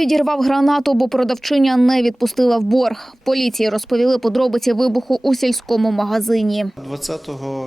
Підірвав гранату, бо продавчиня не відпустила в борг. Поліції розповіли подробиці вибуху у сільському магазині. 20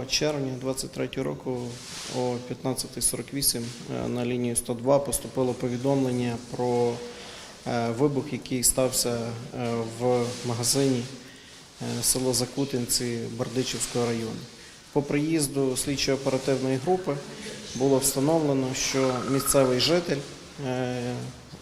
червня 2023 року о 15.48 е, на лінію 102 поступило повідомлення про е, вибух, який стався е, в магазині село Закутинці Бердичівського району. По приїзду слідчо-оперативної групи було встановлено, що місцевий житель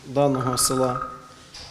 даного села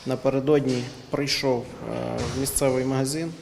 напередодні прийшов е, в місцевий магазин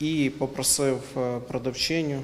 і попросив е, продавчиню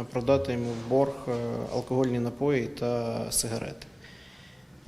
е, продати йому в борг е, алкогольні напої та сигарети.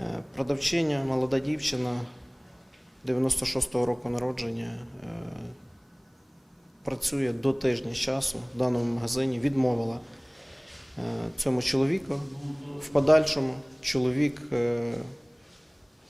Е, Продавчиня, молода дівчина 96-го року народження, е, працює до тижня часу в даному магазині, відмовила е, цьому чоловіку. В подальшому чоловік е,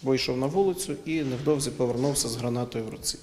вийшов на вулицю і невдовзі повернувся з гранатою в руці.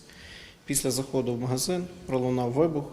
Після заходу в магазин пролунав вибух.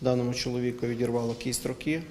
Даному чоловіку відірвало кість руки.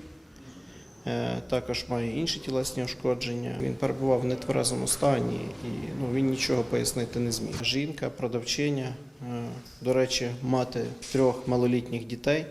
Е, Також має інші тілесні ушкодження. Він перебував в нетверезому стані і ну, він нічого пояснити не зміг. Жінка, продавчиня, е, до речі, мати трьох малолітніх дітей,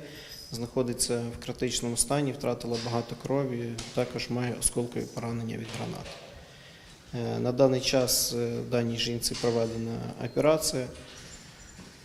знаходиться в критичному стані, втратила багато крові, також має осколкові поранення від гранат. Е, На даний час е, даній жінці проведена операція.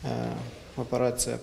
Е, Операція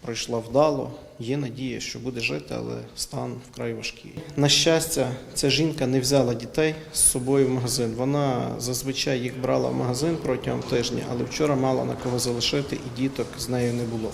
пройшла вдало. Є надія, що буде жити, але стан вкрай важкий. На щастя, ця жінка не взяла дітей з собою в магазин. Вона зазвичай їх брала в магазин протягом тижня, але вчора мала на кого залишити, і діток з нею не було.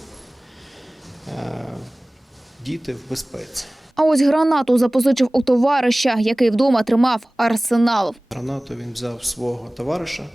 Діти в безпеці. А ось гранату запозичив у товариша, який вдома тримав арсенал. Гранату він взяв свого товариша,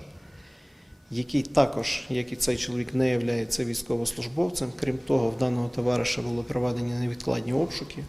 який також, як і цей чоловік, не є військовослужбовцем. Крім того, в даного товариша було проведені невідкладні обшуки.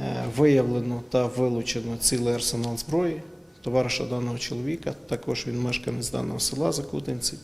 Е, Виявлено та вилучено цілий арсенал зброї товариша даного чоловіка. Також він мешканець даного села Закутинці.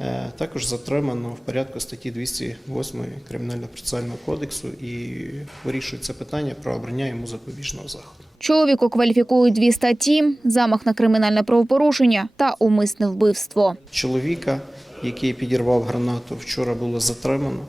Е, Також затримано в порядку статті 208 Кримінально-процесуального кодексу і вирішується питання про обрання йому запобіжного заходу. Чоловіку кваліфікують дві статті: замах на кримінальне правопорушення та умисне вбивство. Чоловіка, який підірвав гранату, вчора було затримано.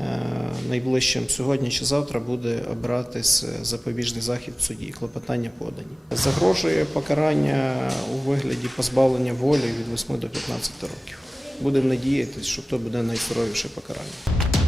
Е, Найближчим сьогодні чи завтра буде обиратись запобіжний захід в суді. Клопотання подані. Загрожує покарання у вигляді позбавлення волі від 8 до 15 років. Будемо надіятися, що то буде найсуровіше покарання.